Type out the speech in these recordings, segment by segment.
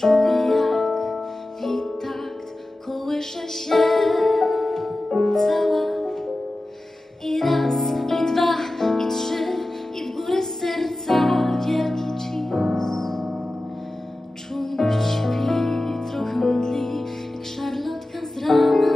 Czuję jak witakt kołysze się cała. I raz, i dwa, i trzy, i w górę serca wielki cheese Czujność śpi, trochę mdli, jak szarlotka z rana.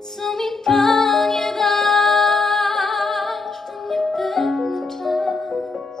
Co mi Panie dasz, ten niepewny czas.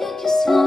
Jakie słowa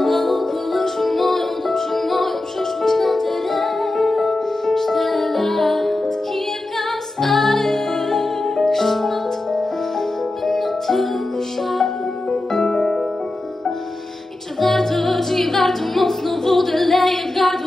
Gaat mocno worden leien, gaat.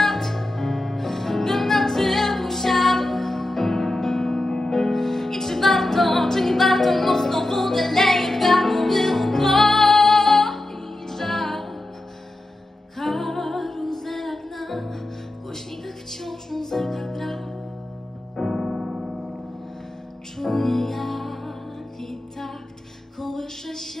Czuję jak i takt kołysze się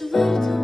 Schwerte.